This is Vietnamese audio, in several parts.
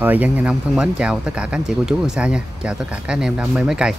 Rồi dân nhà nông thân mến chào tất cả các anh chị cô chú gần xa nha. Chào tất cả các anh em đam mê máy cày.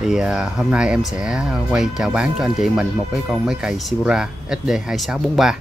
Thì à, hôm nay em sẽ quay chào bán cho anh chị mình một cái con máy cày Sibura SD2643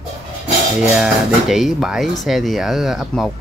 Thì à, địa chỉ bãi xe thì ở ấp 1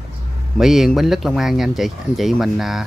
Mỹ Yên Bến Lức Long An nha anh chị. Anh chị mình à,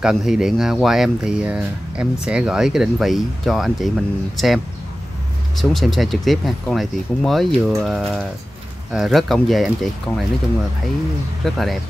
cần thì điện à, qua em thì à, em sẽ gửi cái định vị cho anh chị mình xem. Xuống xem xe trực tiếp nha. Con này thì cũng mới vừa à, à rớt công về anh chị. Con này nói chung là thấy rất là đẹp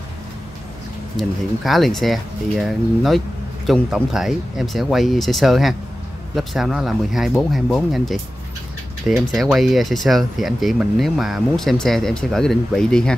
nhìn thì cũng khá liền xe. Thì à, nói chung tổng thể em sẽ quay sơ sơ ha. Lớp sau nó là 12 4 24 nha anh chị. Thì em sẽ quay sơ sơ. Thì anh chị mình nếu mà muốn xem xe thì em sẽ gửi cái định vị đi ha.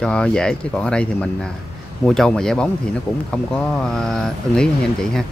Cho dễ, chứ còn ở đây thì mình à, mua trâu mà giải bóng thì nó cũng không có à, ưng ý nha anh chị ha.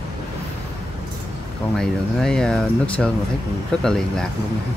Con này được thấy nước sơn rồi thấy cũng rất là liền lạc luôn nha.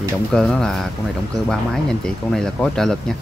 Thì động cơ nó là con này động cơ ba máy nha anh chị. Con này là có trợ lực nha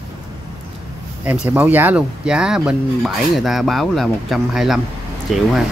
em sẽ báo giá luôn. Giá bên bãi người ta báo là 125 triệu ha.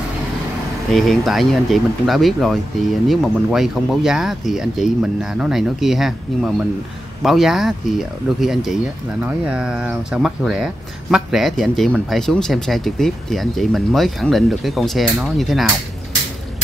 Thì hiện tại như anh chị mình cũng đã biết rồi thì nếu mà mình quay không báo giá thì anh chị mình à, nói này nói kia ha. Nhưng mà mình báo giá thì đôi khi anh chị là nói uh, sao mắc sao rẻ. Mắc rẻ thì anh chị mình phải xuống xem xe trực tiếp thì anh chị mình mới khẳng định được cái con xe nó như thế nào.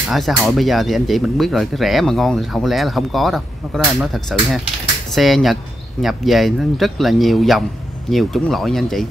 Ở xã hội bây giờ thì anh chị mình biết rồi cái rẻ mà ngon thì không có lẽ là không có đâu. Nó có đó anh nói thật sự ha. Xe Nhật nhập về nó rất là nhiều dòng nhiều chủng loại nha anh chị.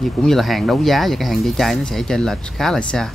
Như cũng như là hàng đấu giá và cái hàng dây chai nó sẽ trên lệch khá là xa.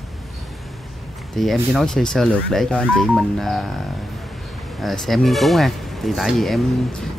Thì em chỉ nói sơ sơ lược để cho anh chị mình à, à, xem nghiên cứu ha. Thì tại vì em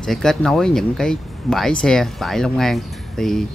sẽ kết nối những cái bãi xe tại Long An. Thì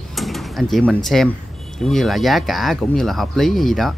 anh chị mình xem cũng như là giá cả cũng như là hợp lý hay gì đó.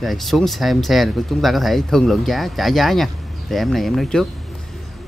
Rồi xuống xem xe thì chúng ta có thể thương lượng giá trả giá nha. Thì em này em nói trước.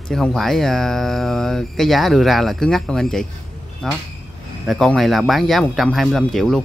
Chứ không phải uh, cái giá đưa ra là cứ ngắt đâu anh chị. Đó là con này là bán giá 125 triệu luôn.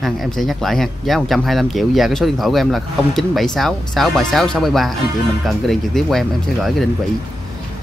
Ha, em sẽ nhắc lại ha. Giá 125 triệu và cái số điện thoại của em là 0976 636 673 anh chị mình cần cái điện trực tiếp của em em sẽ gửi cái định vị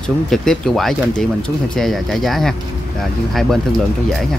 xuống trực tiếp chủ bãi cho anh chị mình xuống xem xe và trả giá ha. Là nhưng hai bên thương lượng cho dễ nha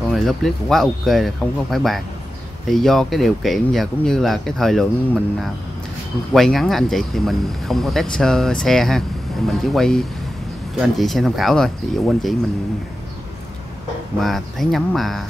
con này lớp clip quá ok không có phải bàn. Thì do cái điều kiện và cũng như là cái thời lượng mình à, quay ngắn anh chị thì mình không có test sơ xe ha. Thì mình chỉ quay cho anh chị xem tham khảo thôi. Ví dụ anh chị mình mà thấy nhắm mà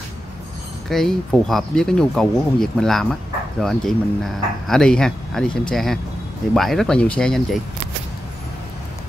cái phù hợp với cái nhu cầu của công việc mình làm á. Rồi anh chị mình à, hãy đi ha hãy đi xem xe ha. Thì bãi rất là nhiều xe nha anh chị.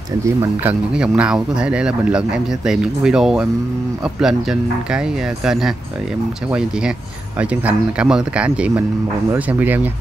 Anh chị mình cần những cái dòng nào có thể để là bình luận em sẽ tìm những cái video em up lên trên cái à, kênh ha. Rồi em sẽ quay cho anh chị ha. Rồi chân thành cảm ơn tất cả anh chị mình một lần nữa xem video nha.